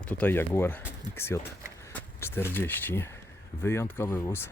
A tutaj Jaguar XJ40. Wyjątkowy wóz.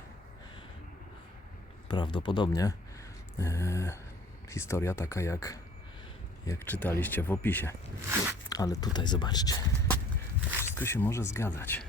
Prawdopodobnie e, historia taka jak, jak czytaliście w opisie. Ale tutaj zobaczcie. Wszystko się może zgadzać.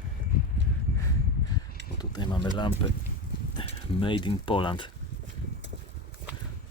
Bo tutaj mamy lampy Made in Poland.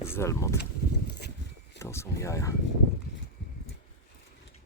Zelmot. To są jaja.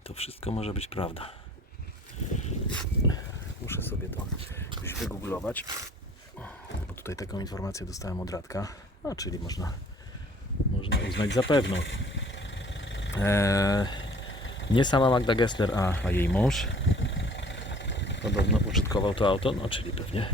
To wszystko może być prawda. Muszę sobie to jakoś Bo tutaj taką informację dostałem od Radka. A, czyli można, można uznać za pewną. Eee, nie sama Magda Gessler, a, a jej mąż. Podobno użytkował to auto, no czyli pewnie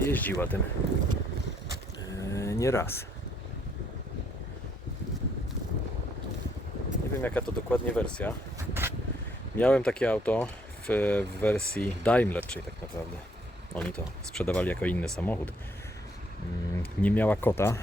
jeździła tym eee, nie raz. Nie wiem jaka to dokładnie wersja. Miałem takie auto w, w wersji Daimler, czyli tak naprawdę oni to sprzedawali jako inny samochód. Mm, Nie miała kota.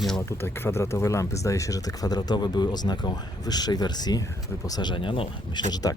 Miała tutaj kwadratowe lampy. Zdaje się, że te kwadratowe były oznaką wyższej wersji wyposażenia. No, myślę, że tak.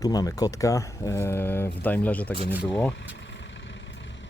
Tu mamy kotka. e, W Daimlerze tego nie było.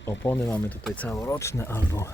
Opony mamy tutaj całoroczne albo,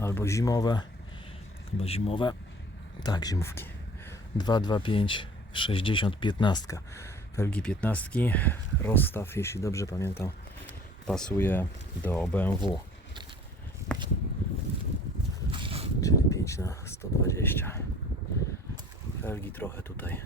albo zimowe. Chyba zimowe. Tak, zimówki. 225 60 15. Felgi 15. Rozstaw, jeśli dobrze pamiętam, pasuje do BMW. Czyli 5 na 120. Felgi trochę tutaj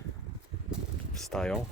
wstają.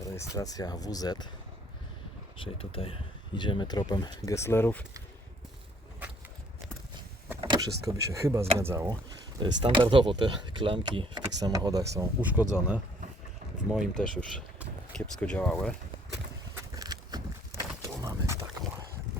Rejestracja WZ. Czyli tutaj idziemy tropem Gesslerów. Wszystko by się chyba zgadzało. Standardowo te klamki w tych samochodach są uszkodzone. W moim też już kiepsko działały. Tu mamy taką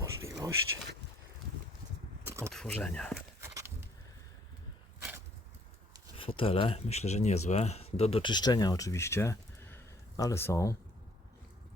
możliwość otworzenia. Fotele myślę, że niezłe. Do doczyszczenia oczywiście, ale są.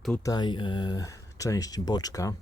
Tutaj e, część boczka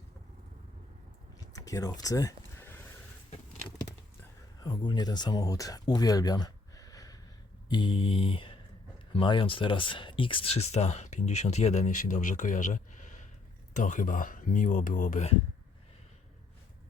kierowcy. Ogólnie ten samochód uwielbiam. I mając teraz X351, jeśli dobrze kojarzę, to chyba miło byłoby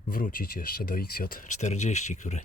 wrócić jeszcze do XJ40, który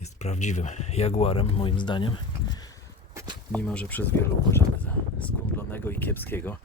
jest prawdziwym Jaguarem, moim zdaniem. Mimo, że przez wielu uważany za skundlonego i kiepskiego.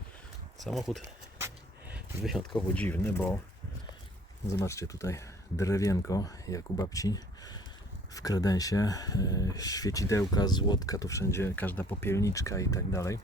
Samochód wyjątkowo dziwny, bo zobaczcie tutaj drewienko, jak u babci w kredensie, e, świecidełka, złotka, tu wszędzie każda popielniczka i tak dalej.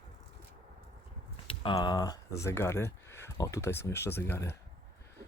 A zegary, o tutaj są jeszcze zegary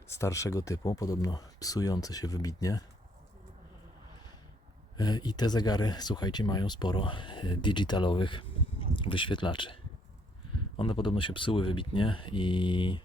starszego typu, podobno psujące się wybitnie. E, I te zegary, słuchajcie, mają sporo e, digitalowych wyświetlaczy. One podobno się psuły wybitnie i,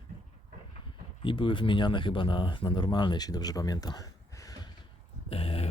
i były wymieniane chyba na, na normalne, jeśli dobrze pamiętam,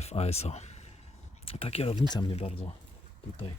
w ASO. Ta kierownica mnie bardzo tutaj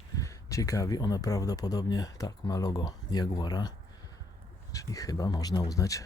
ciekawi. Ona prawdopodobnie tak ma logo Jaguara, czyli chyba można uznać,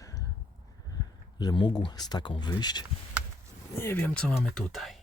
że mógł z taką wyjść. Nie wiem, co mamy tutaj.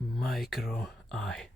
Micro Eye,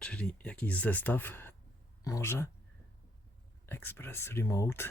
czyli jakiś zestaw, może Express Remote,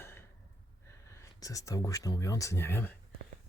zestaw głośno mówiący, nie wiem.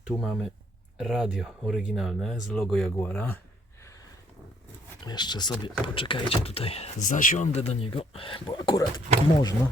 Tu mamy radio oryginalne z logo Jaguara. Jeszcze sobie poczekajcie tutaj, zasiądę do niego, bo akurat można.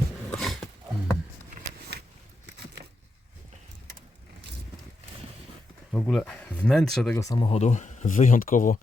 W ogóle wnętrze tego samochodu wyjątkowo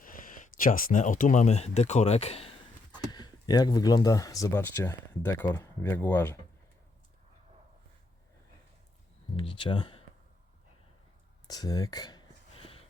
ciasne. O, tu mamy dekorek. Jak wygląda, zobaczcie, dekor w Jaguarze. Widzicie? Cyk.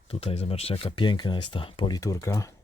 Tutaj zobaczcie, jaka piękna jest ta politurka.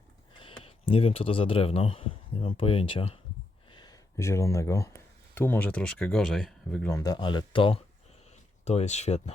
Nie wiem, co to za drewno. Nie mam pojęcia. Zielonego. Tu może troszkę gorzej wygląda, ale to, to jest świetne.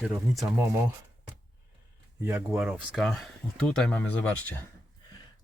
Kierownica Momo Jaguarowska. I tutaj mamy, zobaczcie,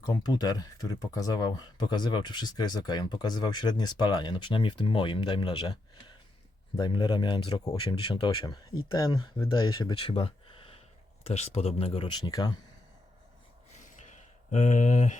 komputer, który pokazywał, pokazywał, czy wszystko jest ok. On pokazywał średnie spalanie, no przynajmniej w tym moim Daimlerze. Daimlera miałem z roku 88 i ten wydaje się być chyba też z podobnego rocznika. Eee,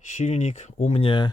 Silnik u mnie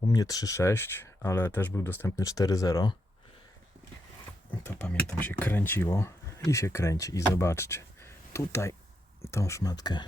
u mnie 3.6, ale też był dostępny 4.0. To pamiętam się kręciło i się kręci i zobaczcie. Tutaj tą szmatkę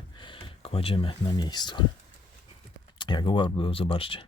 kładziemy na miejscu. Jaguar był, zobaczcie,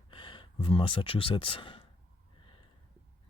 w Massachusetts.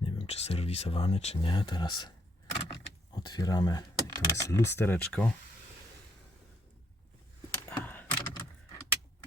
Nie wiem, czy serwisowany, czy nie. Teraz otwieramy. Tu jest lustereczko.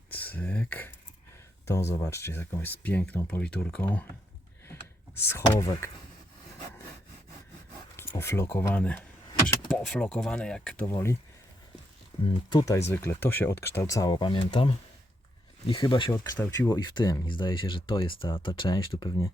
Cyk. To zobaczcie, z jakąś piękną politurką. Schowek. Oflokowany, czy poflokowany, jak kto woli. Mm, Tutaj zwykle to się odkształcało, pamiętam. I chyba się odkształciło i w tym. I zdaje się, że to jest ta, ta część. Tu pewnie,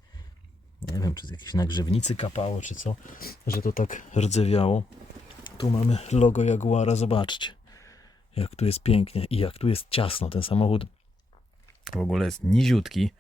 nie wiem, czy z jakiejś nagrzewnicy kapało, czy co, że to tak rdzewiało. Tu mamy logo Jaguara, zobaczcie. Jak tu jest pięknie i jak tu jest ciasno. Ten samochód w ogóle jest niziutki.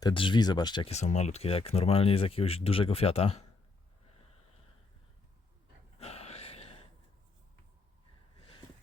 Te drzwi, zobaczcie, jakie są malutkie, jak normalnie z jakiegoś dużego Fiata.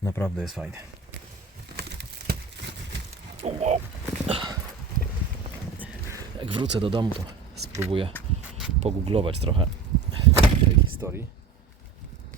Naprawdę jest fajny. Wow. Jak wrócę do domu, to spróbuję pogooglować trochę tej historii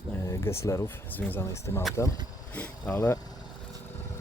e, Gesslerów związanej z tym autem, ale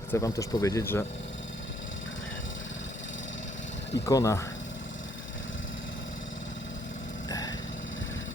chcę Wam też powiedzieć, że ikona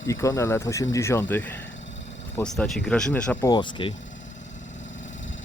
ikona lat 80. w postaci Grażyny Szapołowskiej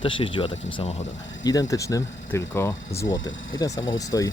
też jeździła takim samochodem. Identycznym, tylko złotym. I ten samochód stoi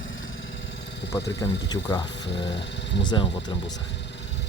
u Patryka Mikiciuka w, w muzeum w Otrębusach.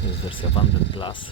Jest wersja Vanden Plus.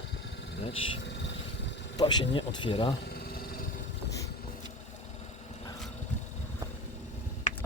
To się nie otwiera.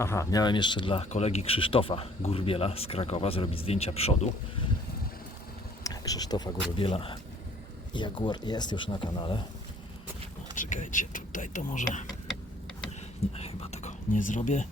Aha, miałem jeszcze dla kolegi Krzysztofa Gurbiela z Krakowa zrobić zdjęcia przodu. Krzysztofa Gurbiela Jaguar jest już na kanale. Czekajcie, tutaj to może. Nie, chyba tego nie zrobię.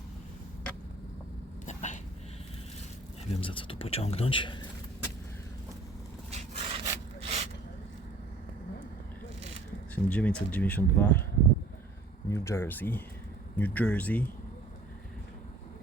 Nie wiem za co tu pociągnąć. Są 992 New Jersey. New Jersey.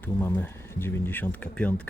Tu mamy 95.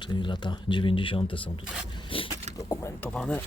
Czyli lata 90. są tutaj dokumentowane.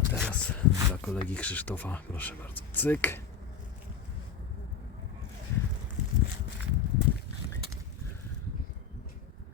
A teraz dla kolegi Krzysztofa, proszę bardzo, cyk.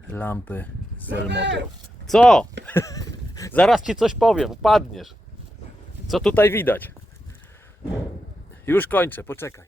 Lampy z. Co? Zaraz ci coś powiem, upadniesz. Co tutaj widać? Już kończę, poczekaj.